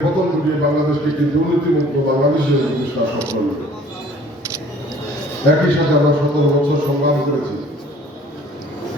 বাংলাদেশকে একটি দুর্নীতিমুক্ত বাংলাদেশের প্রতিষ্ঠা নেবে। একই সাথে আমরা সতেরো বছর সংগ্রাম করেছি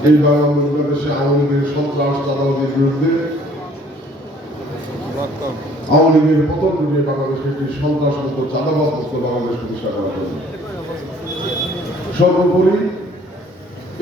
এই বাংলাদেশে আওয়ামী লীগের সন্ত্রাস চাঁদাবাদের বিরুদ্ধে আওয়ামী লীগের পতন ঘটিয়ে বাংলাদেশকে একটি সন্ত্রাস মুক্ত চাঁদাবাদ মুক্ত বাংলাদেশ প্রতিষ্ঠা করার জন্য সর্বোপরি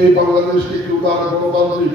এই বাংলাদেশকে একটি উদার গণতান্ত্রিক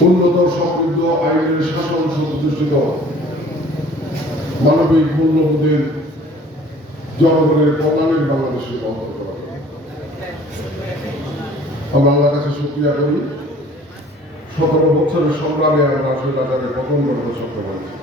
উন্নত সমৃদ্ধ আইনের শাসন সুপ্রতিষ্ঠিত মানবিক মূল্যবোধের জনগণের কল্যাণের বাংলাদেশে অন্তর করা আমরা আল্লাহর কাছে শুক্রিয়া করি। সতেরো বছরের সংগ্রামে আমরা স্বৈরাচারের পতন করতে সক্ষম হয়েছি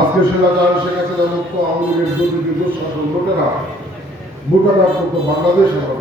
আজকে স্বৈরাচার শেখ হাসিনা মুক্ত আওয়ামী লীগের দুর্নীতি, দুঃশাসন লোকেরা ভুটানার মতো বাংলাদেশ আমরা।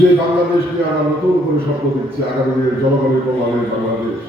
যে বাংলাদেশকে আমরা নতুন করে স্বপ্ন দিচ্ছি আগামী দিনের জনগণের কল্যাণের বাংলাদেশ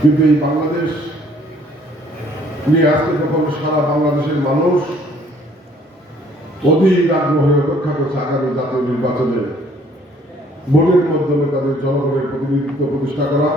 কিন্তু এই বাংলাদেশ নিয়ে আজকে যখন সারা বাংলাদেশের মানুষ অধীর আগ্রহে অপেক্ষা করছে আগামী জাতীয় নির্বাচনে ভোটের মাধ্যমে তাদের জনগণের প্রতিনিধিত্ব প্রতিষ্ঠা করা,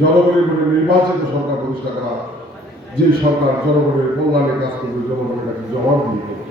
জনগণের ভোটে নির্বাচিত সরকার প্রতিষ্ঠা করা, যে সরকার জনগণের কল্যাণে কাজ করবে, জনগণের কাছে জবাব দিয়ে দেবে।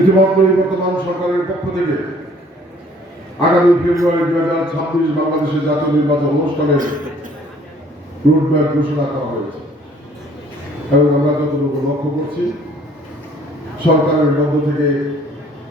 ইতিমধ্যে বর্তমান সরকারের পক্ষ থেকে আগামী ফেব্রুয়ারি দুই হাজার ছাব্বিশ বাংলাদেশের জাতীয় নির্বাচন অনুষ্ঠানের রুটম্যাপ ঘোষণা করা হয়েছে। এবং আমরা যতটুকু লক্ষ্য করছি, সরকারের মধ্য থেকে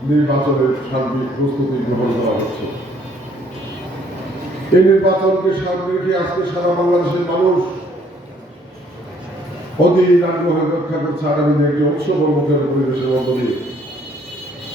নির্বাচনের সার্বিক প্রস্তুতি গ্রহণ করা হচ্ছে। এই নির্বাচনকে সামনে রেখে আজকে সারা বাংলাদেশের মানুষ অধীর আগ্রহে রক্ষা করছে আগামী দিনে একটি উৎসবমুখের পরিবেশের মধ্য দিয়ে।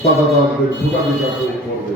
তাদের ভোটাধিকার প্রয়োগ করবে।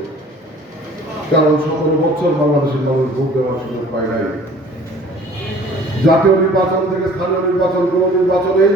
কারণ সতেরো বছর বাংলাদেশের মানুষ ভোট দেওয়ার সুযোগ পায় নাই। জাতীয় নির্বাচন থেকে স্থানীয় নির্বাচন কোন নির্বাচনেই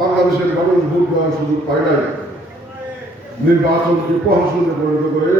বাংলাদেশের মানুষ ভোট দেওয়ার সুযোগ পায় নাই। নির্বাচনকে প্রহসনে পরিণত করে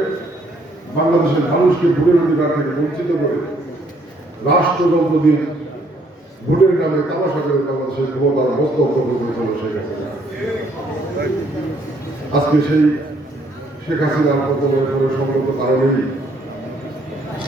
বাংলাদেশের মানুষকে ভোটের অধিকার থেকে বঞ্চিত করে রাষ্ট্রযন্ত্র দিয়ে ভোটের নামে তামাশা করে বাংলাদেশের ক্ষমতার হস্তক্ষেপ করেছিল শেখ হাসিনা। আজকে সেই শেখ হাসিনার পতনের পরে সংগত কারণেই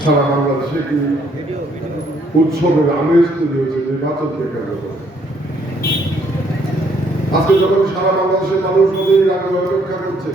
সারা বাংলাদেশে একটি উৎসবের আমেজ তৈরি হয়েছে নির্বাচনকে কেন্দ্র করে আজকে যখন সারা বাংলাদেশের মানুষ নদীর আগ্রহ অপেক্ষা করছে,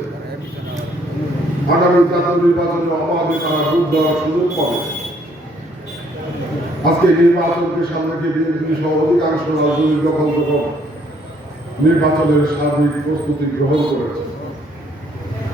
আগামী জাতীয় নির্বাচনে অবাধে তারা ভোট দেওয়ার সুযোগ পাবে। আজকে নির্বাচনকে সামনে রেখে বিএনপি সহ অধিকাংশ রাজনৈতিক দখল যখন নির্বাচনের সার্বিক প্রস্তুতি গ্রহণ করেছে।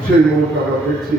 সেই মুহূর্তে আমরা দেখছি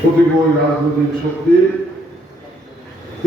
প্রতিবই রাজনৈতিক শক্তি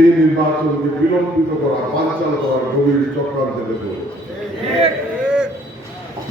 এই নির্বাচনকে বিলম্বিত করা, বানচাল করার গভীর চক্রান্তে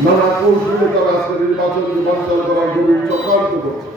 নানা কৌশলে তারা আজকে নির্বাচনকে বানচাল করার গভীর চক্রান্ত করছে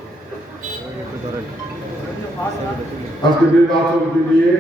আজকে নির্বাচনকে নিয়ে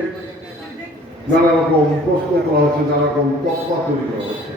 নানা রকম প্রশ্ন করা হচ্ছে, নানা রকম তৎপর তৈরি করা হচ্ছে।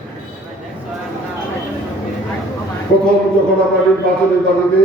প্রথম যখন আমরা নির্বাচনের দাবিতে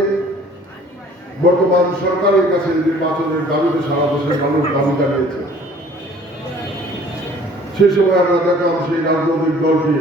বর্তমান সরকারের কাছে নির্বাচনের দাবিতে সারা দেশের মানুষ দাবি জানিয়েছে সেই সময় আমরা দেখলাম সেই রাজনৈতিক দলটি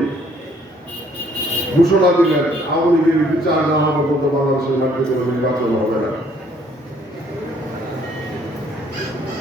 ঘোষণা দিলেন, আওয়ামী লীগের বিচার না হবে পর্যন্ত বাংলাদেশের মাঠে কোনো নির্বাচন হবে না।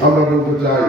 আমরা বলতে চাই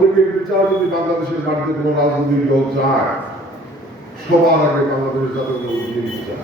লীগের বিচার যদি বাংলাদেশের মাটিতে কোনো রাজনৈতিক দল চায়, সবার আগে বাংলাদেশ জাতীয় দল বিএনপি চায়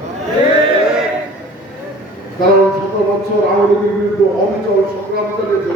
কারণ সতেরো বছর আওয়ামী লীগের বিরুদ্ধে অবিচল সংগ্রাম চালিয়েছে,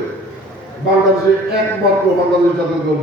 বাংলাদেশে একমাত্র বাংলাদেশ জাতীয় দল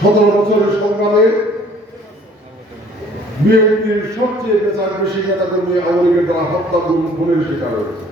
সতেরো বছরের সংগ্রামে বিএনপির সবচেয়ে বেচার বেশি নেতা কর্মী আওয়ামী লীগের দ্বারা হত্যা গুম খুনের শিকার হয়েছে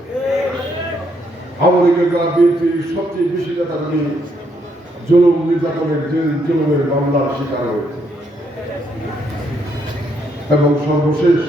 আওয়ামী লীগের দ্বারা বিএনপির সবচেয়ে বেশি নেতা কর্মী জুলুম নির্যাতনের জেল, জুলুমের মামলার শিকার হয়েছে। এবং সর্বশেষ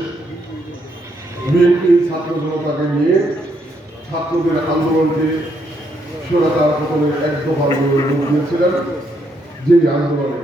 বিএনপি ছাত্র জনতাকে নিয়ে ছাত্রদের আন্দোলনকে সুরাতার পতনের এক দফা আন্দোলনের রূপ দিয়েছিলেন যে আন্দোলনে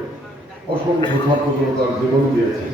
অসংখ্য ছাত্র জনতার জীবন দিয়েছে।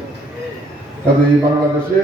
কাজে এই বাংলাদেশে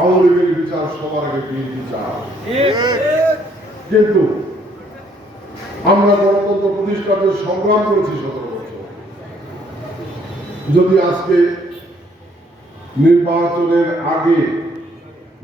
আওয়ামী লীগের বিচার সবার আগে বিএনপি চায়। কিন্তু আমরা গণতন্ত্র প্রতিষ্ঠানের সংগ্রাম করেছি সতেরো বছর। যদি আজকে নির্বাচনের আগে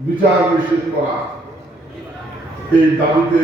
বিচার নিশ্চিত করা এই দাবিতে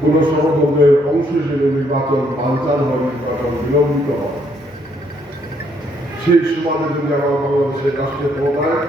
কোন ষড়যন্ত্রের অংশ হিসেবে নির্বাচন বাঞ্চাল বা নির্বাচন বিলম্বিত হয়, সেই সমাজে যদি আমার বাংলাদেশের রাষ্ট্রীয় ক্ষমতায়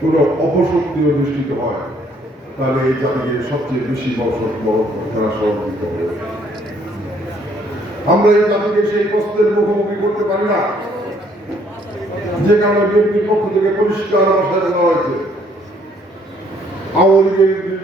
কোন অপশক্তি অনুষ্ঠিত হয় তাহলে এই জাতিকে সবচেয়ে বেশি বছর তারা সহযোগিত হবে আমরা এই জাতিকে সেই প্রশ্নের মুখোমুখি করতে পারি না। যে কারণে বিএনপির পক্ষ থেকে পরিষ্কার ভাষায় বলা হয়েছে। আওয়ামী লীগের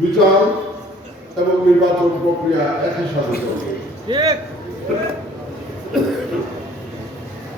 বিচার এবং নির্বাচন প্রক্রিয়া একই সাথে চলবে।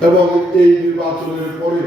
এবং এই নির্বাচনের পরে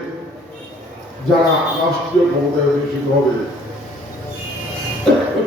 যারা রাষ্ট্রীয় ক্ষমতায় অধিষ্ঠিত হবে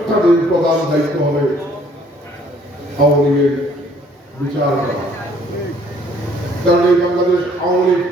তাদের প্রধান দায়িত্ব হবে আওয়ামী লীগের বিচার করা। কারণ এই বাংলাদেশ আওয়ামী লীগ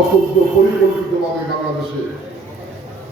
অত্যন্ত পরিকল্পিতভাবে বাংলাদেশে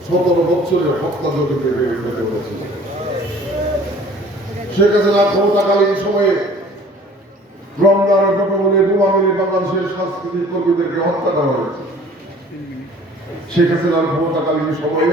সতেরো বছরের হত্যাযজ্ঞকে বেরিয়ে চলেছে শেখ হাসিনা ক্ষমতাকালীন সময়ে রমজান বলে বোমা মেরে বাংলাদেশের সাংস্কৃতিক কর্মীদেরকে হত্যা করা হয়েছে। শেখ হাসিনার ক্ষমতাকালীন সময়ে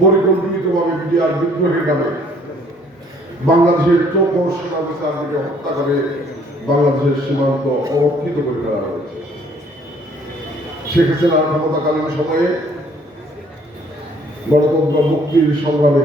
পরিকল্পিতভাবে বিডিআর বিদ্রোহের নামে বাংলাদেশের চৌক সীমা বিচারকে হত্যা করে বাংলাদেশের সীমান্ত অরক্ষিত করে ফেলা হয়েছে। শেখ হাসিনার ক্ষমতাকালীন সময়ে গণতন্ত্র মুক্তির সংগ্রামে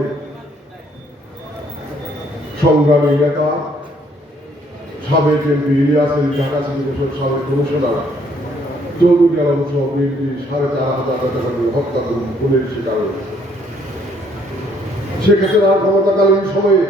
সংগ্রামী নেতা সাবেক MP Ilias Dhaka city commission সাবেক কমিশনার চৌধুরী আলম সহ বিএনপি সাড়ে চার হাজার টাকা হত্যা গুম, খুনের শিকার হয়েছে। শেখ হাসিনার ক্ষমতাকালীন সময়ে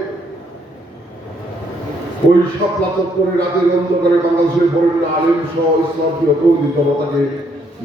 ওই শাপলা চত্বরে রাতের অন্ধকারে বাংলাদেশের বরেণ্য আলিম সহ ইসলামীয় তৌদি জনতাকে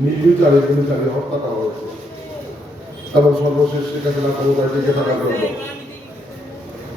নির্বিচারে গুলিচালে হত্যা করা হয়েছে। এবং সর্বশেষ শেখ হাসিনা ক্ষমতায় টিকে থাকার জন্য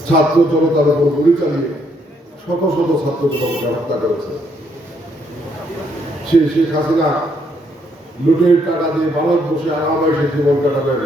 ছাত্র জনতার উপর গুলি চালিয়ে শত শত ছাত্র জনতাকে হত্যা করেছে। সে শেখ হাসিনা লুটের টাকা দিয়ে ভারত বসে আরামাইসে জীবন কাটাবেন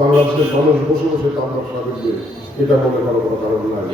বাংলাদেশের মানুষ বসে বসে তামাশা দেখবে এটা মনে করার কোনো কারণ নাই।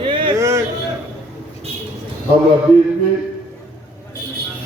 আমরা বিএনপি,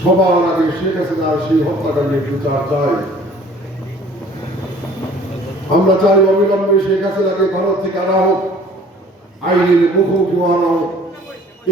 সবার আগে শেখ হাসিনার সেই হত্যাকাণ্ডের বিচার চাই। আমরা চাই অবিলম্বে শেখ হাসিনাকে ভারত থেকে আনা হোক, আইনের মুখোমুখি আনা হোক,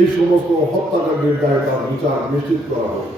এই সমস্ত হত্যাকাণ্ডের দায় তার বিচার নিশ্চিত করা হোক।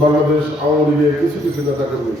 বাংলাদেশ আওয়ামী লীগের কিছু কিছু নেতা কর্মী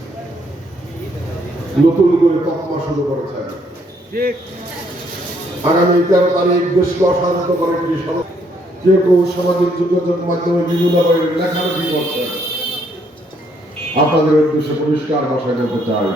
নতুন করে তকমা শুরু করেছেন। আগামী তেরো তারিখ দেশকে অশান্ত করে একটি কেউ কেউ সামাজিক যোগাযোগ মাধ্যমে বিভিন্ন বইয়ের লেখালেখি করছেন আপনাদের উদ্দেশ্যে পরিষ্কার ভাষায় বলতে চাই।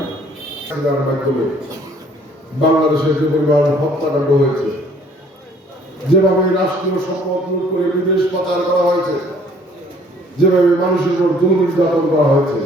মাধ্যমে বাংলাদেশের যে পরিমাণ হত্যাকাণ্ড হয়েছে যেভাবে রাষ্ট্রীয় সম্পদ লুট করে বিদেশ পাচার করা হয়েছে যেভাবে মানুষের উপর নির্যাতন করা হয়েছে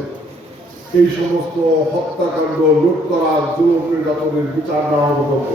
এই সমস্ত হত্যাকাণ্ড লুট করা জুলুম নির্যাতনের বিচার না হওয়া পর্যন্ত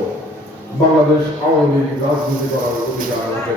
বাংলাদেশ আওয়ামী লীগ রাজনীতি করার অধিকার রাখে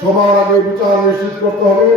সবার আগে বিচার নিশ্চিত করতে হবে,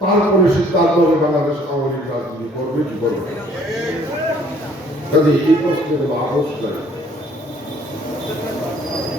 তারপরে সিদ্ধান্ত হবে বাংলাদেশ আওয়ামী লীগ রাজনীতি করবে কি করবে। কাজে এই প্রশ্নের আপোষ নাই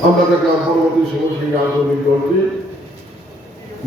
আমরা দেখলাম পরবর্তী সময় সেই আঞ্চলিক দলটি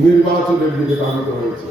নির্বাচনের দিকে ধাবিত হয়েছে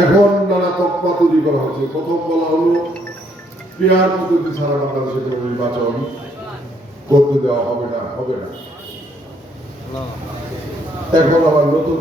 এখন নানা তকমা তৈরি করা হয়েছে। প্রথম বলা হলো পেয়ার পদ্ধতি ছাড়া বাংলাদেশে কোনো নির্বাচন করতে দেওয়া হবে না হবে না। এখন আবার নতুন